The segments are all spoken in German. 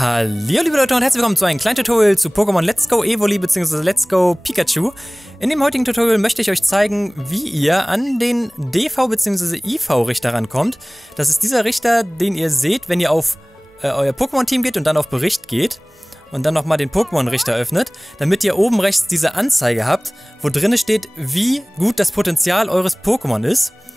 Hallo liebe Leute und herzlich willkommen zu einem kleinen Tutorial zu Pokémon Let's Go Evoli bzw. Let's Go Pikachu. In dem heutigen Tutorial möchte ich euch zeigen, wie ihr an den DV bzw. IV-Richter rankommt. Das ist dieser Richter, den ihr seht, wenn ihr auf äh, euer Pokémon-Team geht und dann auf Bericht geht und dann nochmal den Pokémon-Richter öffnet, damit ihr oben rechts diese Anzeige habt, wo drin steht, wie gut das Potenzial eures Pokémon ist.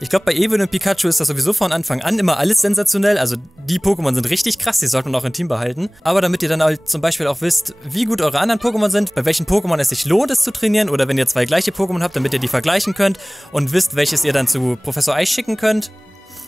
Ich glaube, bei Evelyn und Pikachu ist das sowieso von Anfang an immer alles sensationell. Also die Pokémon sind richtig krass, die sollte man auch im Team behalten. Aber damit ihr dann halt zum Beispiel auch wisst, wie gut eure anderen Pokémon sind, bei welchen Pokémon es sich lohnt, es zu trainieren oder wenn ihr zwei gleiche Pokémon habt, damit ihr die vergleichen könnt und wisst, welches ihr dann zu Professor Eich schicken könnt.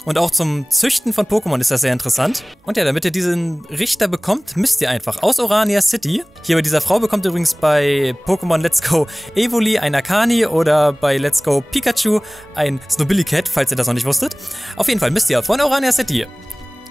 Und auch zum Züchten von Pokémon ist das sehr interessant. Und ja, damit ihr diesen Richter bekommt, müsst ihr einfach aus Orania City. Hier bei dieser Frau bekommt ihr übrigens bei Pokémon Let's Go Evoli ein Akani oder bei Let's Go Pikachu ein Snobillicat, falls ihr das noch nicht wusstet. Auf jeden Fall müsst ihr von Orania City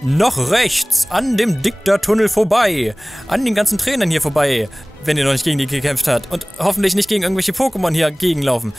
noch rechts, an dem Diktatunnel vorbei, an den ganzen Trainern hier vorbei, wenn ihr noch nicht gegen die gekämpft habt und hoffentlich nicht gegen irgendwelche Pokémon hier gegenlaufen.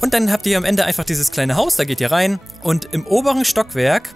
Und dann habt ihr am Ende einfach dieses kleine Haus, da geht ihr rein und im oberen Stockwerk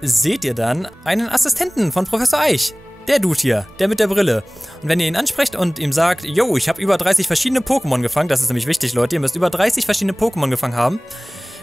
seht ihr dann einen Assistenten von Professor Eich. Der Dude hier, der mit der Brille. Und wenn ihr ihn ansprecht und ihm sagt, yo, ich habe über 30 verschiedene Pokémon gefangen, das ist nämlich wichtig, Leute, ihr müsst über 30 verschiedene Pokémon gefangen haben,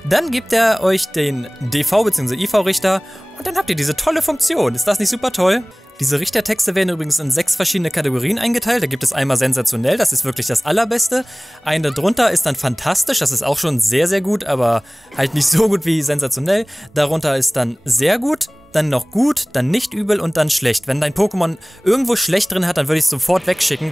dann gibt er euch den DV- bzw. IV-Richter und dann habt ihr diese tolle Funktion. Ist das nicht super toll? Diese Richtertexte werden übrigens in sechs verschiedene Kategorien eingeteilt. Da gibt es einmal sensationell, das ist wirklich das allerbeste. Eine drunter ist dann fantastisch, das ist auch schon sehr, sehr gut, aber halt nicht so gut wie sensationell. Darunter ist dann sehr gut, dann noch gut, dann nicht übel und dann schlecht. Wenn dein Pokémon irgendwo schlecht drin hat, dann würde ich es sofort wegschicken,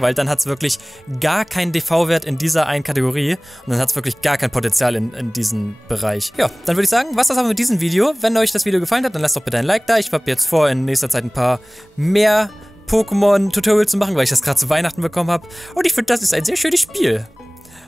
weil dann hat es wirklich gar keinen DV-Wert in dieser einen Kategorie und dann hat es wirklich gar kein Potenzial in, in diesem Bereich. Ja, dann würde ich sagen, was das aber mit diesem Video. Wenn euch das Video gefallen hat, dann lasst doch bitte ein Like da. Ich habe jetzt vor, in nächster Zeit ein paar mehr Pokémon-Tutorials zu machen, weil ich das gerade zu Weihnachten bekommen habe. Und ich finde, das ist ein sehr schönes Spiel.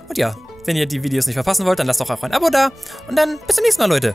Und ja, wenn ihr die Videos nicht verpassen wollt, dann lasst doch auch ein Abo da. Und dann bis zum nächsten Mal, Leute.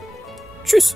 Tschüss.